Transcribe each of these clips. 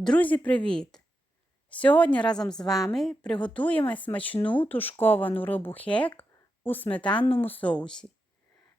Друзі, привіт! Сьогодні разом з вами приготуємо смачну тушковану рибу хек у сметанному соусі.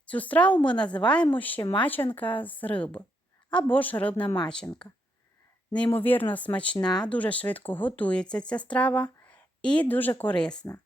Цю страву ми називаємо ще мачанка з риби або ж рибна мачанка. Неймовірно смачна, дуже швидко готується ця страва і дуже корисна.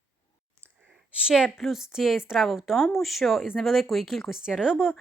Ще плюс цієї страви в тому, що із невеликої кількості риби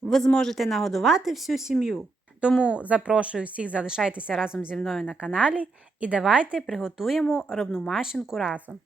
ви зможете нагодувати всю сім'ю. Тому запрошую всіх залишайтеся разом зі мною на каналі і давайте приготуємо рибну машинку разом.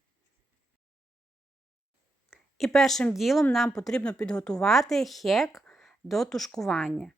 І першим ділом нам потрібно підготувати хек до тушкування.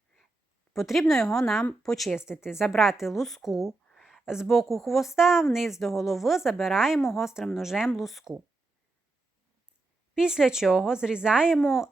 Потрібно його нам почистити, забрати луску, з боку хвоста вниз до голови забираємо гострим ножем луску. Після чого зрізаємо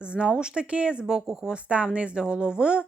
знову ж таки з боку хвоста вниз до голови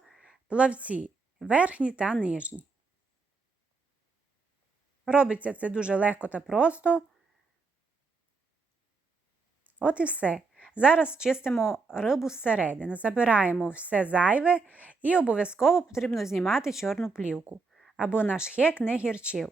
плавці верхні та нижні. Робиться це дуже легко та просто. От і все. Зараз чистимо рибу зсередини, забираємо все зайве і обов'язково потрібно знімати чорну плівку, аби наш хек не гірчив.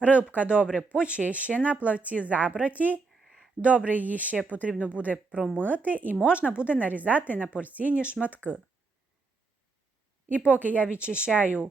Рибка добре почищена, плавці забраті. Добре її ще потрібно буде промити і можна буде нарізати на порційні шматки. І поки я відчищаю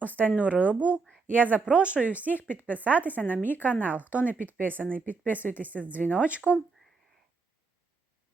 останню рибу, я запрошую всіх підписатися на мій канал. Хто не підписаний, підписуйтеся з дзвіночком.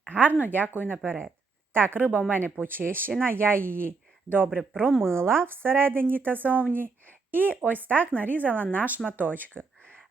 Гарно дякую наперед. Так, риба в мене почищена, я її добре промила всередині та зовні. І ось так нарізала на шматочки.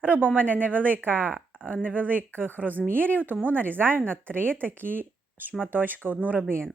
Риба у мене невелика, е, невеликих розмірів, тому нарізаю на три такі шматочки одну рибину.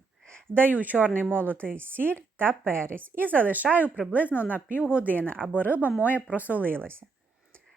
Даю чорний молотий сіль та перець і залишаю приблизно на півгодини, аби риба моя просолилася.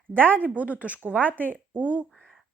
Далі буду тушкувати у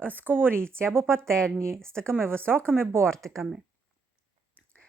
е, сковорідці або пательні з такими високими бортиками.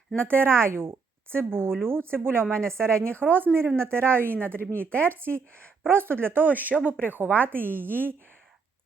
Натираю цибулю. Цибуля у мене середніх розмірів, натираю її на дрібній терці, просто для того, щоб приховати її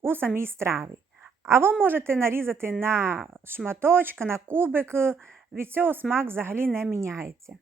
у самій страві. А ви можете нарізати на шматочки, на кубики, від цього смак взагалі не міняється.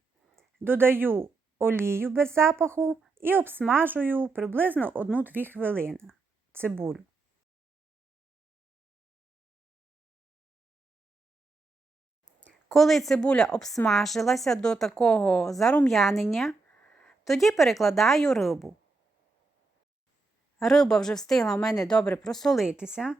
Додаю олію без запаху і обсмажую приблизно 1-2 хвилини цибулю. Коли цибуля обсмажилася до такого зарум'янення, тоді перекладаю рибу. Риба вже встигла в мене добре просолитися,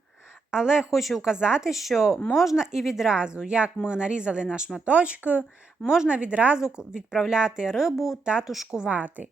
але хочу вказати, що можна і відразу, як ми нарізали на шматочки, можна відразу відправляти рибу та тушкувати.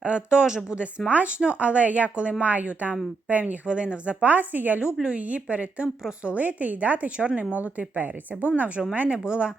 Е, теж буде смачно, але я коли маю там певні хвилини в запасі, я люблю її перед тим просолити і дати чорний молотий перець, аби вона вже в мене була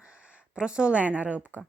просолена рибка.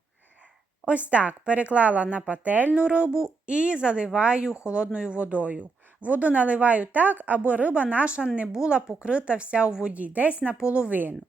Ось так переклала на пательну рибу і заливаю холодною водою. Воду наливаю так, аби риба наша не була покрита вся у воді, десь наполовину.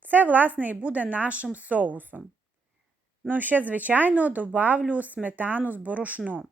Це, власне, і буде нашим соусом. Ну, ще, звичайно, добавлю сметану з борошном.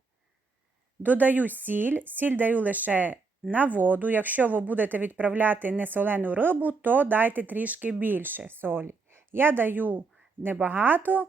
Додаю сіль, сіль даю лише на воду. Якщо ви будете відправляти несолену рибу, то дайте трішки більше солі. Я даю небагато,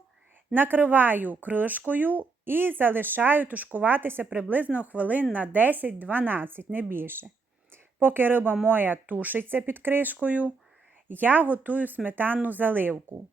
накриваю кришкою і залишаю тушкуватися приблизно хвилин на 10-12, не більше. Поки риба моя тушиться під кришкою, я готую сметанну заливку.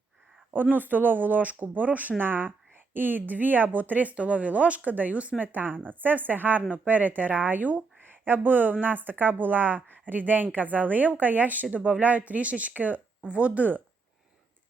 Одну столову ложку борошна і 2 або 3 столові ложки даю сметану. Це все гарно перетираю. Аби в нас така була ріденька заливка, я ще додаю трішечки води,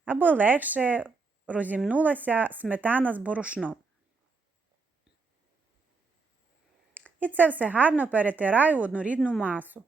аби легше розімнулася сметана з борошном. І це все гарно перетираю в однорідну масу.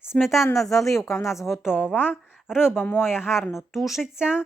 Сметанна заливка в нас готова. Риба моя гарно тушиться.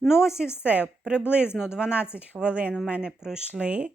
Ну, ось і все. Приблизно 12 хвилин у мене пройшли.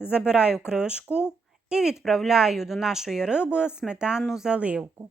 Забираю кришку і відправляю до нашої риби сметанну заливку.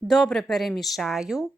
Добре перемішаю,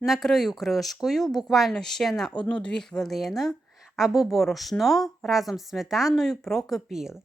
накрию кришкою буквально ще на 1-2 хвилини, або борошно разом з сметаною прокипіли.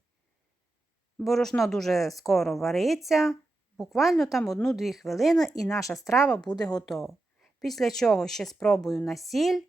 Борошно дуже скоро вариться, буквально там 1-2 хвилини, і наша страва буде готова. Після чого ще спробую на сіль.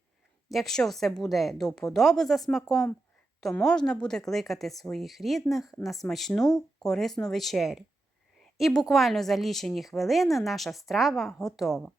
Якщо все буде до вподоби за смаком, то можна буде кликати своїх рідних на смачну корисну вечерю. І буквально за лічені хвилини наша страва готова.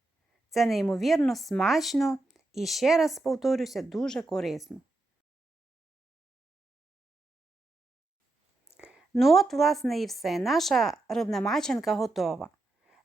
Це неймовірно смачно і ще раз повторюся, дуже корисно. Ну от, власне, і все. Наша рибна маченка готова.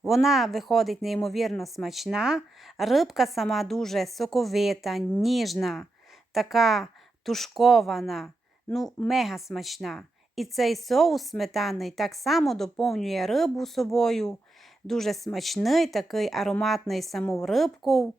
Вона виходить неймовірно смачна, рибка сама дуже соковита, ніжна, така тушкована, ну, мега смачна. І цей соус сметанний так само доповнює рибу собою. Дуже смачний, такий ароматний саму рибку.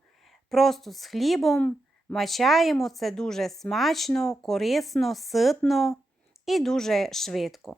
Просто з хлібом мачаємо це дуже смачно, корисно, ситно і дуже швидко.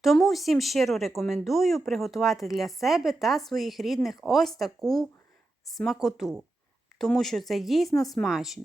Тому всім щиро рекомендую приготувати для себе та своїх рідних ось таку смакоту, тому що це дійсно смачно.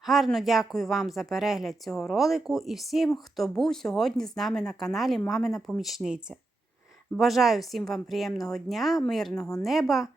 Гарно дякую вам за перегляд цього ролику і всім, хто був сьогодні з нами на каналі Мамина Помічниця. Бажаю всім вам приємного дня, мирного неба,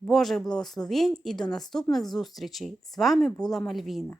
Божих благословень і до наступних зустрічей! З вами була Мальвіна.